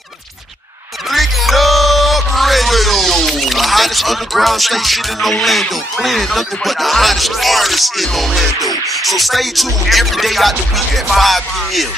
Flick it up radio. The hottest underground station in Orlando. Playing nothing but the hottest artists in Orlando. So stay tuned every day out the week at 5 p.m.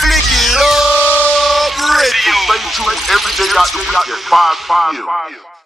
Flick it up radio. Stay tuned every day out the week at 5 p.m.